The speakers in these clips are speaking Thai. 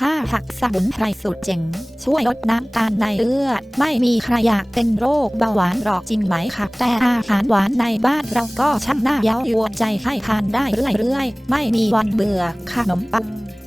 ถ้าผักสมุนไพรสูตรเจ๋ง ช่วยลดน้ำตาลในเลือด ไม่มีใครอยากเป็นโรคเบาหวานหรอกจริงไหมคะแต่อาหารหวานในบ้านเราก็ช่างน่าเย้ายวนใจให้ทานได้เรื่อยๆ ไม่มีวันเบื่อขนมปัง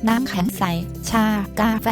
น้ำแข็งใส ชา กาแฟ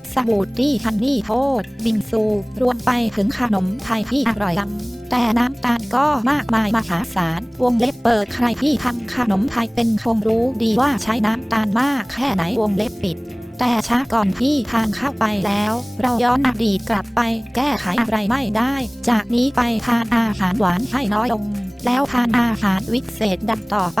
สบู่ตี้ฮันนี่โทษ บิงซู รวมไปถึงขนมไทยที่อร่อยล้ำแต่น้ำตาลก็มากมายมหาศาล วงเล็บเปิดใครที่ทำขนมไทยเป็นคงรู้ดีว่าใช้น้ำตาลมากแค่ไหนวงเล็บปิด แต่ช้าก่อนที่ทานเข้าไปแล้ว เราย้อนอดีตกลับไปแก้ไขอะไรไม่ได้ จากนี้ไปทานอาหารหวานให้น้อยลง แล้วทานอาหารวิเศษดังต่อไป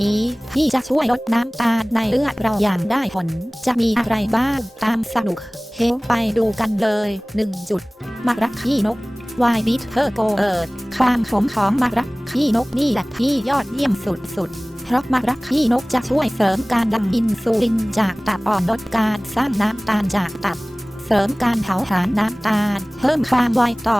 นี้ ที่จะช่วยลดน้ำตาลในเลือดเราอย่างได้ผล จะมีอะไรบ้างตามสนุกเฮลไปดูกันเลย 1 จุดมะรักขี้นกวายบิทเทอร์โกเอิร์ดความขมของมะรักขี้นกนี่แหละที่ยอดเยี่ยมสุดๆ เพราะมะรักขี้นกจะช่วยเสริมการดังอินซูลินจากตับอ่อนลดการสร้างน้ำตาลจากตับ เสริมการเผาผลาญน้ำตาล เพิ่มความไวต่อ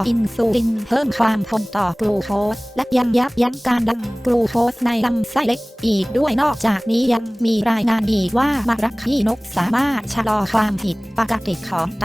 อินซูลิน เพิ่มความทนต่อกลูโคส และยังยับยั้งการดังกลูโคสในลำไส้เล็กอีกด้วยนอกจากนี้ยังมีรายงานอีกว่ามะรักขี้นกสามารถชะลอความผิดปกติของไต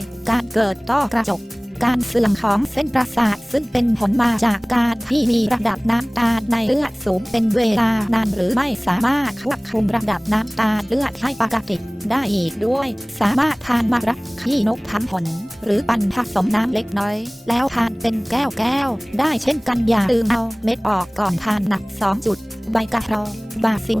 การเกิดต้อกระจก การเสื่อมของเส้นประสาทซึ่งเป็นผลมาจากการที่มีระดับน้ำตาลในเลือดสูงเป็นเวลานานหรือไม่สามารถควบคุมระดับน้ำตาลเลือดให้ปกติได้อีกด้วย สามารถทานมะรักขี้นกทั้งผล หรือปั่นผสมน้ำเล็กน้อย แล้วทานเป็นแก้วแก้วๆได้เช่นกันอย่าลืมเอาเม็ดออกก่อนทานหนัก 2 จุด ใบกะเพราบาซิล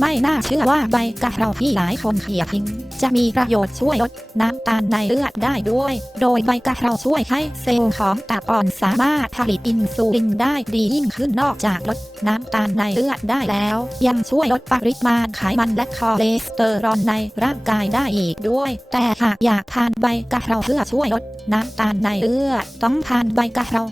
ไม่น่าเชื่อว่าใบกะเพราที่หลายคนเขี่ยทิ้ง จะมีประโยชน์ช่วยลดน้ำตาลในเลือดได้ด้วย โดยใบกะเพราช่วยให้เซลล์ของตับอ่อนสามารถผลิตอินซูลินได้ดียิ่งขึ้นนอกจากลดน้ำตาลในเลือดได้แล้ว ยังช่วยลดปริมาณไขมันและคอเลสเตอรอลในร่างกายได้อีกด้วย แต่หากอยากทานใบกะเพราเพื่อช่วยลดน้ำตาลในเลือดต้องทานใบกะเพรา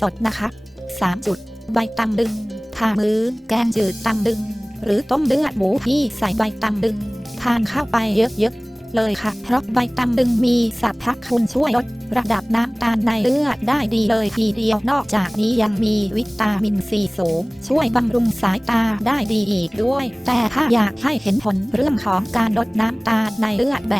สดๆนะคะ 3 จุด ใบตำลึงทามือแกงจืดตำลึง หรือต้มเลือดหมูที่ใส่ใบตำลึง ทานเข้าไปเยอะๆ เลยค่ะ เพราะใบตำลึงมีสรรพคุณช่วยลดระดับน้ำตาลในเลือดได้ดีเลยทีเดียวนอกจากนี้ยังมีวิตามินซีสูง ช่วยบำรุงสายตาได้ดีอีกด้วย แต่ถ้าอยากให้เห็นผลเรื่องของการลดน้ำตาลในเลือดแบ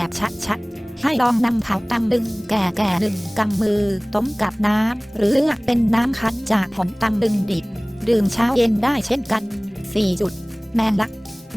บชัดๆ ให้ลองนำเผาตำลึงแก่ๆหนึ่งกำมือต้มกับน้ำหรือเลือกเป็นน้ำคั้นจากผลตำลึงดิบ ดื่มเช้าเย็นได้เช่นกัน 4 จุด แมงลัก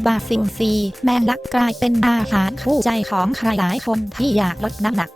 บาซิงซี แมงลักกลายเป็นอาหารคู่ใจของใครหลายคนที่อยากลดน้ำหนัก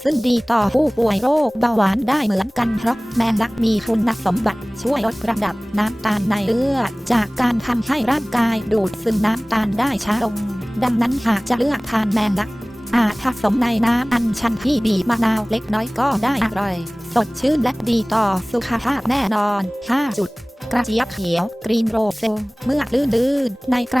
ซึ่งดีต่อผู้ป่วยโรคเบาหวานได้เหมือนกันเพราะแมงลักมีคุณสมบัติช่วยลดระดับน้ำตาลในเลือด จากการทำให้ร่างกายดูดซึมน้ำตาลได้ช้าลง ดังนั้นหากจะเลือกทานแมงลักอาจผสมในน้ำอัญชันที่บีบมะนาวเล็กน้อยก็ได้อร่อย สดชื่นและดีต่อสุขภาพแน่นอน5จุด กระเจี๊ยบเขียวกรีนโรเซลเมื่อลื่นลื่นๆในกร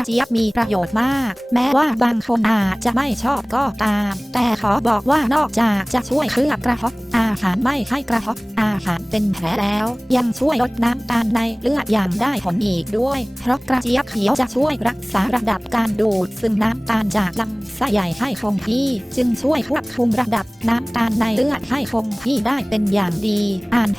ะเจี๊ยบมีประโยชน์มาก แม้ว่าบางคนอาจจะไม่ชอบก็ตาม แต่ขอบอกว่านอกจากจะช่วยเคลือบกระเพาะอาหารไม่ให้กระเพาะอาหารเป็นแผลแล้ว ยังช่วยลดน้ำตาลในเลือดอย่างได้ผลอีกด้วย เพราะกระเจี๊ยบเขียวจะช่วยรักษาระดับการดูดซึมน้ำตาลจากลำไส้ใหญ่ให้คงที่ จึงช่วยควบคุมระดับน้ำตาลในเลือดให้คงที่ได้เป็นอย่างดี อ่านเ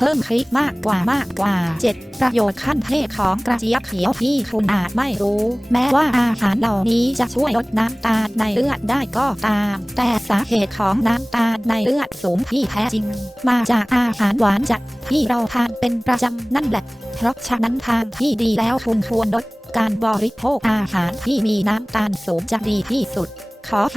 พิ่มคลิกมากกว่ามากกว่า 7 ประโยชน์ขั้นเทพของกระเจี๊ยบเขียวที่คุณอาจไม่รู้ แม้ว่าอาหารเหล่านี้จะช่วยลดน้ำตาลในเลือดได้ก็ตาม แต่สาเหตุของน้ำตาลในเลือดสูงที่แท้จริง มาจากอาหารหวานจัดที่เราทานเป็นประจำนั่นแหละ เพราะฉะนั้นทางที่ดีแล้วคุณควรลดการบริโภคอาหารที่มีน้ำตาลสูงจะดีที่สุด ขอใ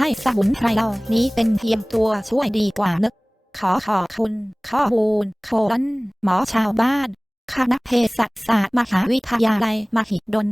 ห้สมุนไพรเหล่านี้เป็นเพียงตัวช่วยดีกว่านึกขอขอบคุณ ข้อมูลโคนหมอชาวบ้าน คณะเภสัชศาสตร์มหาวิทยาลัยมหิดล